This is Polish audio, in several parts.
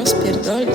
rozpierdoli.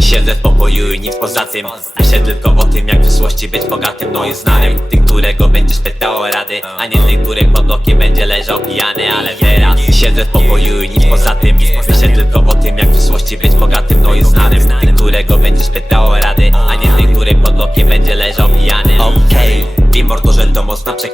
Siedzę w pokoju i nic poza tym. Myślę tylko o tym jak w przyszłości być bogatym. No i znanym Ty, którego będziesz pytał o rady. A nie ty, który pod okiem będzie leżał pijany. Ale teraz Siedzę w pokoju i nic poza tym. Myślę tylko o tym jak w przyszłości być bogatym. No i znanym Ty, którego będziesz pytał o rady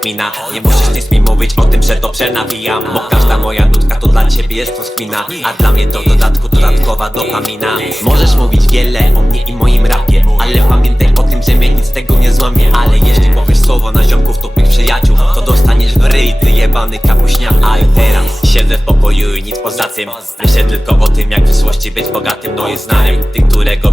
to Nie musisz nic mi mówić o tym, że dobrze nawijam Bo każda moja nutka to dla ciebie jest rozkmina A dla mnie to w dodatku dodatkowa dopamina. Możesz mówić wiele o mnie i moim rapie Ale pamiętaj o tym, że mnie z tego nie złamie Ale jeśli powiesz słowo na ziomków tupych przyjaciół To dostaniesz w ryj, ty jebany kapuśniak. A teraz siedzę w pokoju i nic poza tym. Myślę tylko o tym, jak w przyszłości być bogatym. No i znanym. Ty, którego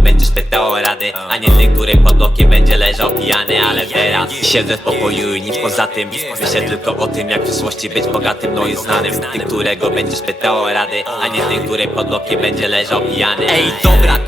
będziesz pytał o rady A nie ty, który pod okiem będzie leżał pijany. Ale teraz siedzę w pokoju i nic poza tym. Myślę tylko o tym, jak w przyszłości być bogatym. No i znanym. Ty, którego będziesz pytał o rady A nie ty, który pod okiem będzie leżał pijany. Ej, dobra,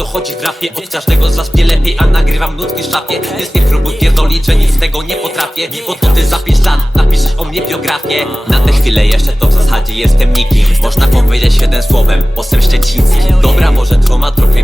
co chodzi w rapie? Od każdego z was mnie lepiej, a nagrywam nutki szafie. Więc nie próbuj pierdolić, że nic z tego nie potrafię. Bo to ty za pięć lat napiszesz o mnie biografię. Na tę chwilę jeszcze to w zasadzie jestem nikim. Można powiedzieć jeden słowem, posem szczeciński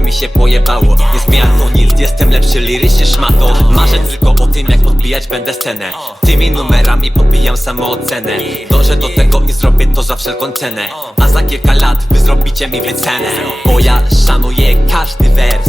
mi się pojebało. Nie zmienia to nic, jestem lepszy lirycznie szmato. Marzę tylko o tym jak podbijać będę scenę. Tymi numerami podbijam samoocenę. Dążę do tego i zrobię to za wszelką cenę. A za kilka lat wy zrobicie mi wycenę. Bo ja szanuję każdy wers.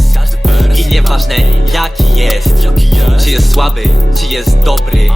I nieważne jaki jest. Czy jest słaby, czy jest dobry.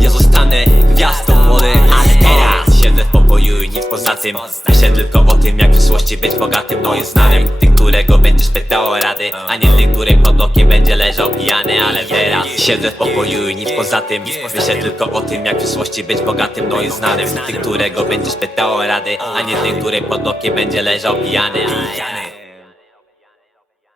Ja zostanę gwiazdą młody Ale teraz siedzę w pokoju i nic poza tym. Myślę tylko o tym jak w przyszłości być bogatym. No i znanym którego będziesz pytał o rady. A nie ty, który pod okiem będzie leżał pijany Ale teraz siedzę w pokoju i nic poza tym. Myślę tylko o tym jak w przyszłości być bogatym No i znanym. Ty, którego będziesz pytał o rady. A nie ty, który pod okiem będzie leżał pijany